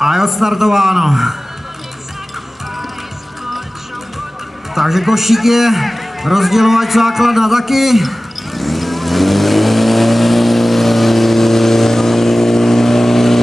A je odstartováno. Takže košík je rozdělovač základna taky.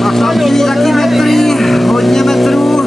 Tak tam taky metry, hodně metrů,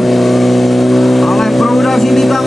ale proudaří mi tam